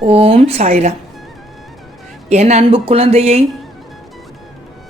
ஓம் சாய்ராம். என் அன்பு குழந்தையை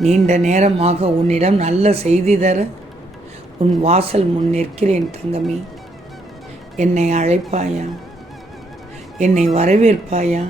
நீண்ட நேரமாக உன்னிடம் நல்ல செய்தி தர உன் வாசல் முன் நிற்கிறேன் தங்கமி. என்னை அழைப்பாயா? என்னை வரவேற்பாயா?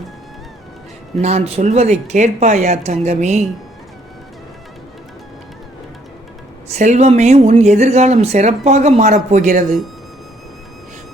நான் சொல்வதை கேட்பாயா தங்கமி? செல்வமே உன் எதிர்காலம் சிறப்பாக மாறப்போகிறது.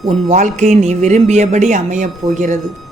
உன் வாழ்க்கை நீ விரும்பியபடி அமையப் போகிறது.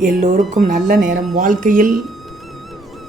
எல்லோருக்கும் நல்ல நேரம் வாழ்க்கையில்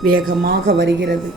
வேகமாக வருகிறது.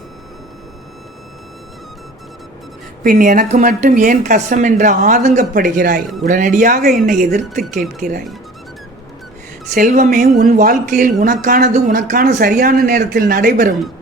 பின் எனக்கு மட்டும் ஏன் கஷ்டம் என்று ஆதங்கப்படுகிறாய்? உடனடியாக என்னை எதிர்த்து கேட்கிறாய். செல்வமே உன் வாழ்க்கையில் உனக்கானது உனக்கான சரியான நேரத்தில் நடைபெறும்.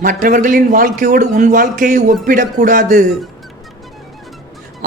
மற்றவர்களின் வாழ்க்கையோடு உன் வாழ்க்கையை ஒப்பிடக்கூடாது.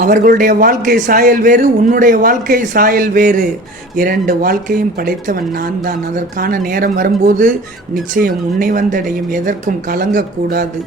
அவர்களுடைய வாழ்க்கை சாயல் வேறு உன்னுடைய வாழ்க்கை சாயல் வேறு. இரண்டு வாழ்க்கையும் படைத்தவன் நான் தான் அதற்கான நேரம் வரும்போது நிச்சயம் உன்னை வந்தடையும் எதற்கும் கலங்கக்கூடாது.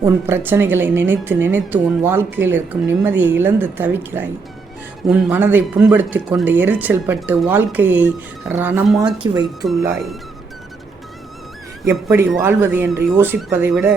உன் பிரச்சனைகளை நினைத்து நினைத்து உன் வாழ்க்கையில் இருக்கும் நிம்மதியை இழந்து தவிக்கிறாய். உன் மனதை புண்படுத்தி கொண்டு எரிச்சல் பட்டு வாழ்க்கையை ரணமாக்கி வைத்துள்ளாய். எப்படி வாழ்வது என்று யோசிப்பதை விட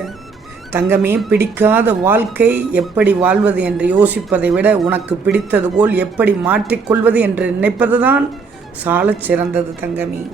தங்கமே பிடிக்காத வாழ்க்கை எப்படி வாழ்வது என்று யோசிப்பதை விட உனக்கு பிடித்தது போல் எப்படி மாற்றிக்கொள்வது என்று நினைப்பதுதான் சாலச் சிறந்தது தங்கமே.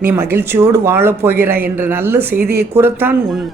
நீ மகிழ்ச்சியோடு வாழப்போகிறாய் என்ற நல்ல செய்தியை கூறத்தான் உன்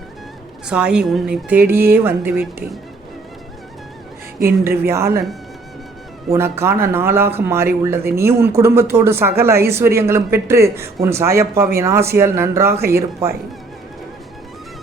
சாயி உன்னை தேடியே வந்துவிட்டேன். இன்று வியாழன் உனக்கான நாளாக மாறி உள்ளது. நீ உன் குடும்பத்தோடு சகல ஐஸ்வர்யங்களும் பெற்று உன் சாயப்பாவின் ஆசையால் நன்றாக இருப்பாய்.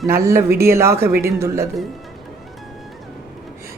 நல்ல விடியலாக விடிந்துள்ளது.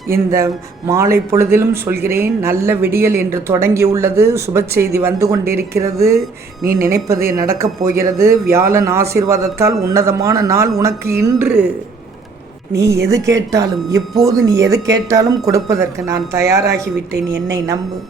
இந்த மாலை பொழுதிலும் சொல்கிறேன் நல்ல விடியல் என்று தொடங்கியுள்ளது. சுப செய்தி வந்து கொண்டிருக்கிறது. நீ நினைப்பது நடக்கப் போகிறது. வியாழன் ஆசீர்வாதத்தால் உன்னதமான நாள் உனக்கு இன்று. நீ எது கேட்டாலும் எப்போது நீ எது கேட்டாலும் கொடுப்பதற்கு நான் தயாராகிவிட்டேன் என்னை நம்பு.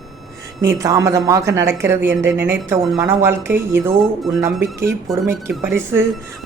நீ தாமதமாக நடக்கிறது என்று நினைத்த உன் மன வாழ்க்கை இதோ உன் நம்பிக்கை பொறுமைக்கு பரிசு.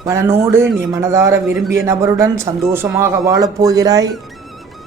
மனனோடு நீ மனதார விரும்பிய நபருடன் சந்தோஷமாக வாழப்போகிறாய்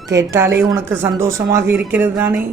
கேட்டாலே உனக்கு சந்தோஷமாக இருக்கிறது தானே?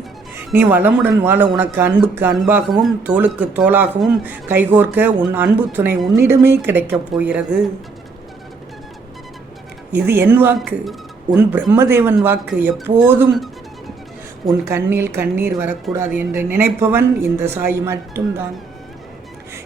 நீ வளமுடன் வாழ உனக்கு அன்புக்கு அன்பாகவும் தோளுக்கு தோளாகவும் கைகோர்க்க உன் அன்பு துணை உன்னிடமே கிடைக்கப் போகிறது. இது என் வாக்கு. உன் பிரம்மதேவன் வாக்கு எப்போதும் உன் கண்ணில் கண்ணீர் வரக்கூடாது என்று நினைப்பவன் இந்த சாய் மட்டும்தான்.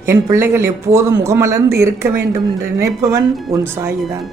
என் பிள்ளைகள் எப்போதும் முகமலர்ந்து இருக்க வேண்டும் என்று நினைப்பவன் உன் சாயிதான்.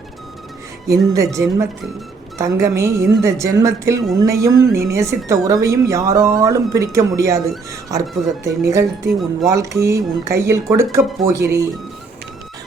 இந்த ஜென்மத்தில் தங்கமே இந்த ஜென்மத்தில் உன்னையும் நீ நேசித்த உறவையும் யாராலும் பிரிக்க முடியாது. அற்புதத்தை நிகழ்த்தி உன் வாழ்க்கையை உன் கையில் கொடுக்கப் போகிறேன்.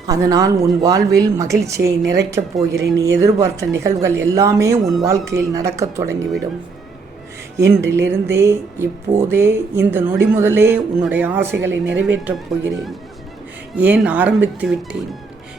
அதனால் உன் வாழ்வில் மகிழ்ச்சியை நிறைக்கப் போகிறேன். நீ எதிர்பார்த்த நிகழ்வுகள் எல்லாமே உன் வாழ்க்கையில் நடக்கத் தொடங்கிவிடும். இன்றிலிருந்தே இப்போதே இந்த நொடி முதலே உன்னுடைய ஆசைகளை நிறைவேற்றப் போகிறேன். ஏன் ஆரம்பித்து விட்டேன்?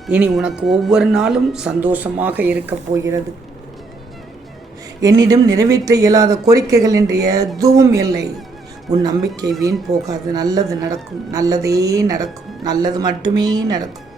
இனி உனக்கு ஒவ்வொரு நாளும் சந்தோஷமாக இருக்கப் போகிறது. என்னிடம் நிறைவேற்ற இயலாத கோரிக்கைகள் என்று எதுவும் இல்லை. உன் நம்பிக்கை வீண் போகாது. நல்லது நடக்கும். நல்லதே நடக்கும். நல்லது மட்டுமே நடக்கும்.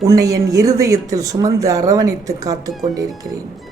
உன்னை என் இருதயத்தில் சுமந்து அரவணைத்து காத்து கொண்டிருக்கிறேன்.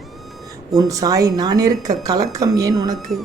உன் சாய் நான் இருக்க கலக்கம் ஏன் உனக்கு?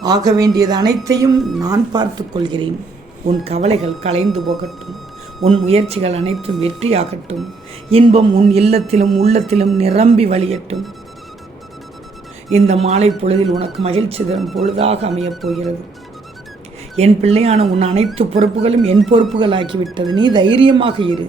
ஆக வேண்டியது அனைத்தையும் நான் பார்த்து கொள்கிறேன். உன் கவலைகள் கலைந்து போகட்டும். உன் முயற்சிகள் அனைத்தும் வெற்றியாகட்டும். இன்பம் உன் இல்லத்திலும் உள்ளத்திலும் நிரம்பி வழியட்டும். இந்த மாலை பொழுதில் உனக்கு மகிழ்ச்சி தரும் பொழுதாக அமையப் போகிறது. என் பிள்ளையான உன் அனைத்து பொறுப்புகளும் என் பொறுப்புகள் ஆக்கிவிட்டது நீ தைரியமாக இரு.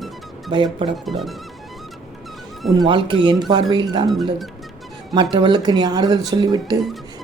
பயப்படக்கூடாது. உன் வாழ்க்கை என் பார்வையில் தான் உள்ளது. மற்றவர்களுக்கு நீ ஆறுதல் சொல்லிவிட்டு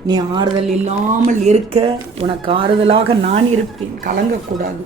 நீ ஆறுதல் இல்லாமல் இருக்க உனக்கு ஆறுதலாக நான் இருப்பேன். கலங்கக்கூடாது.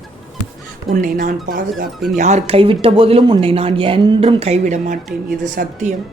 உன்னை நான் பாதுகாப்பேன். யார் கைவிட்ட போதிலும் உன்னை நான் என்றும் கைவிட மாட்டேன். இது சத்தியம்.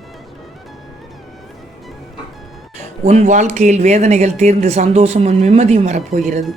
உன் வாழ்க்கையில் வேதனைகள் தீர்ந்து சந்தோஷமும் நிம்மதியும் வரப்போகிறது.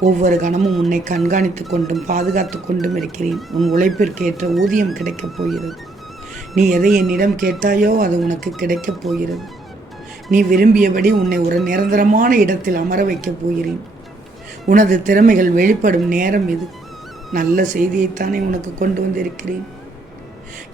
ஒவ்வொரு கணமும் உன்னை கண்காணித்து கொண்டும் பாதுகாத்து கொண்டும் இருக்கிறேன். உன் உழைப்பிற்கு ஏற்ற ஊதியம் கிடைக்கப் போகிறது. நீ எதை என்னிடம் கேட்டாயோ அது உனக்கு கிடைக்கப் போகிறது. நீ விரும்பியபடி உன்னை ஒரு நிரந்தரமான இடத்தில் அமர வைக்கப் போகிறேன். உனது திறமைகள் வெளிப்படும் நேரம் இது. நல்ல செய்தியைத்தானே உனக்கு கொண்டு வந்திருக்கிறேன்.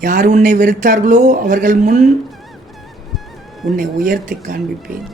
யார் உன்னை வெறுத்தார்களோ அவர்கள் முன் உன்னை உயர்த்தி காண்பிப்பேன்.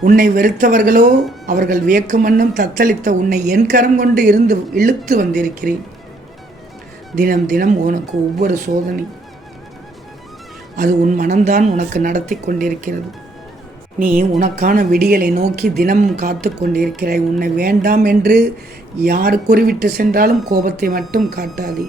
உன்னை வெறுத்தவர்களோ அவர்கள் வியக்கமண்ணும் தத்தளித்த உன்னை என் கரம் கொண்டு இருந்து இழுத்து வந்திருக்கிறேன். தினம் தினம் உனக்கு ஒவ்வொரு சோதனை. அது உன் மனம்தான் உனக்கு நடத்தி கொண்டிருக்கிறது. நீ உனக்கான விடியலை நோக்கி தினமும் காத்து கொண்டிருக்கிறாய். உன்னை வேண்டாம் என்று யார் குறிவிட்டு சென்றாலும் கோபத்தை மட்டும் காட்டாதே.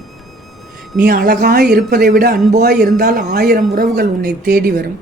நீ அழகாய் இருப்பதை விட அன்பாய் இருந்தால் ஆயிரம் உறவுகள் உன்னை தேடி வரும்.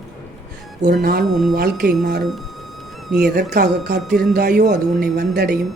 ஒரு நாள் உன் வாழ்க்கை மாறும். நீ எதற்காக காத்திருந்தாயோ அது உன்னை வந்தடையும்.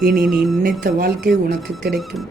இனி நீ நினைத்த வாழ்க்கை உனக்கு கிடைக்கும்.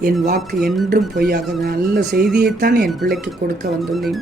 என் வாக்கு என்றும் பொய்யாக நல்ல செய்தியைத்தான் என் பிள்ளைக்கு கொடுக்க வந்துள்ளேன்.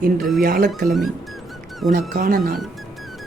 இன்று வியாழக்கிழமை. உனக்கான நாள்.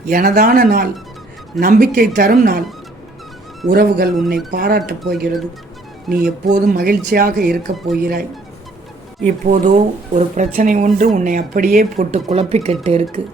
எனதான நாள். நம்பிக்கை தரும் நாள். உறவுகள் உன்னை பாராட்டப் போகிறது. நீ எப்போதும் மகிழ்ச்சியாக இருக்கப் போகிறாய். இப்போதோ ஒரு பிரச்சனை ஒன்று உன்னை அப்படியே போட்டு குழப்பிக்கிட்டு இருக்கு.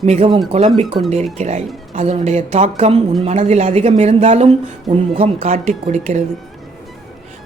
மிகவும் குழம்பிக் கொண்டிருக்கிறாய். அதனுடைய தாக்கம் உன் மனதில் அதிகம் இருந்தாலும் உன் முகம் காட்டிக் கொடுக்கிறது.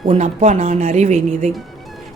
உன் அப்பா நான் அறிவேன் இதை.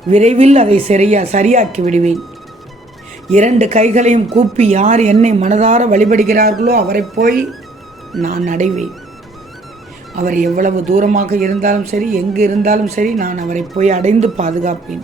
விரைவில் அதை சரியா சரியாக்கி விடுவேன். இரண்டு கைகளையும் கூப்பி யார் என்னை மனதார வழிபடுகிறார்களோ அவரை போய் நான் அடைவேன் அவர் எவ்வளவு தூரமாக இருந்தாலும் சரி எங்கு இருந்தாலும் சரி நான் அவரை போய் அடைந்து பாதுகாப்பேன்.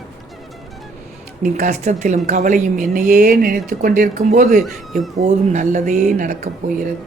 நீ கஷ்டத்திலும் கவலையும் என்னையே நினைத்து கொண்டிருக்கும் போது எப்போதும் நல்லதே நடக்கப் போகிறது.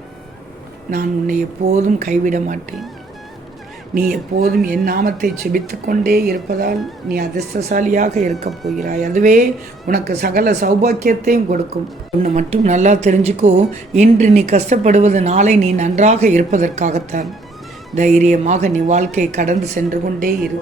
நான் உன்னை எப்போதும் கைவிட மாட்டேன். நீ எப்போதும் என் நாமத்தை செபித்து கொண்டே இருப்பதால் நீ அதிர்ஷ்டசாலியாக இருக்கப் போகிறாய். அதுவே உனக்கு சகல சௌபாக்கியத்தையும் கொடுக்கும். உன்னை மட்டும் நல்லா தெரிஞ்சுக்கோ. இன்று நீ கஷ்டப்படுவது நாளை நீ நன்றாக இருப்பதற்காகத்தான். தைரியமாக நீ வாழ்க்கையை கடந்து சென்று கொண்டே இரு.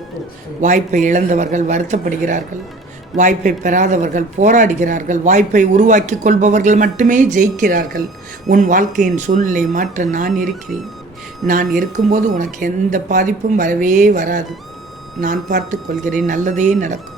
வாய்ப்பை இழந்தவர்கள் வருத்தப்படுகிறார்கள். வாய்ப்பை பெறாதவர்கள் போராடுகிறார்கள். வாய்ப்பை உருவாக்கி கொள்பவர்கள் மட்டுமே ஜெயிக்கிறார்கள். உன் வாழ்க்கையின் சூழ்நிலை மாற்ற நான் இருக்கிறேன். நான் இருக்கும்போது உனக்கு எந்த பாதிப்பும் வரவே வராது. நான் பார்த்து கொள்கிறேன் நல்லதே நடக்கும்.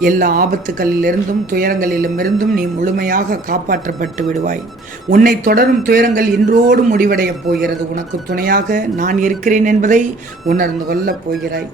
எல்லா ஆபத்துக்களிலிருந்தும் துயரங்களிலுமிருந்தும் நீ முழுமையாக காப்பாற்றப்பட்டு விடுவாய். உன்னை தொடரும் துயரங்கள் இன்றோடு முடிவடையப் போகிறது. உனக்கு துணையாக நான் இருக்கிறேன் என்பதை உணர்ந்து கொள்ளப் போகிறாய்.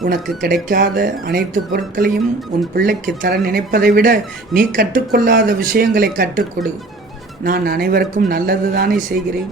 உனக்கு கிடைக்காத அனைத்து பொருட்களையும் உன் பிள்ளைக்கு தர நினைப்பதை விட நீ கற்றுக்கொள்ளாத விஷயங்களை கற்றுக்கொடு நான் அனைவருக்கும் நல்லது தானே செய்கிறேன்.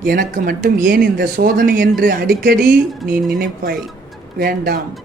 எனக்கு மட்டும் ஏன் இந்த சோதனை என்று அடிக்கடி நீ நினைப்பாய்? வேண்டாம்.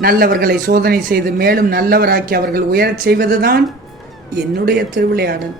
நல்லவர்களை சோதனை செய்து மேலும் நல்லவராக்கி அவர்கள் உயரச் செய்வதுதான் என்னுடைய திருவிளையாடல்.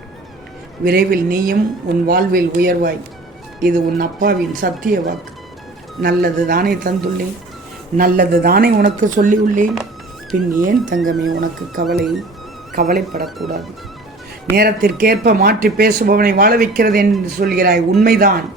விரைவில் நீயும் உன் வாழ்வில் உயர்வாய். இது உன் அப்பாவின் சத்திய வாக்கு. நல்லது தானே தந்துள்ளேன். நல்லது தானே உனக்கு சொல்லியுள்ளேன். பின் ஏன் தங்கமே உனக்கு கவலை? கவலைப்படக்கூடாது. நேரத்திற்கேற்ப மாற்றி பேசுபவனை வாழ வைக்கிறது என்று சொல்கிறாய். உண்மைதான்.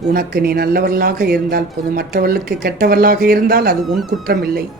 உனக்கு நீ நல்லவர்களாக இருந்தால் போதும். மற்றவர்களுக்கு கெட்டவர்களாக இருந்தால் அது உன் குற்றம் இல்லை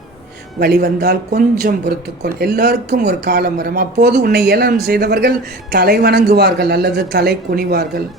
வழி வந்தால் கொஞ்சம் பொறுத்துக்கொள். எல்லாருக்கும் ஒரு காலம் வரும். அப்போது உன்னை ஏளனம் செய்தவர்கள் தலை வணங்குவார்கள் அல்லது தலை குனிவார்கள்.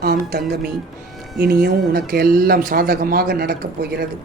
ஆம் தங்கமி இனியும் உனக்கு எல்லாம் சாதகமாக நடக்கப் போகிறது.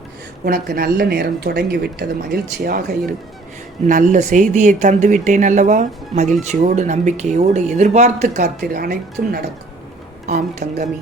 உனக்கு நல்ல நேரம் தொடங்கிவிட்டது. மகிழ்ச்சியாக இரு. நல்ல செய்தியை தந்துவிட்டேன் அல்லவா? மகிழ்ச்சியோடு நம்பிக்கையோடு எதிர்பார்த்து காத்திரு. அனைத்தும் நடக்கும். ஆம் தங்கமி.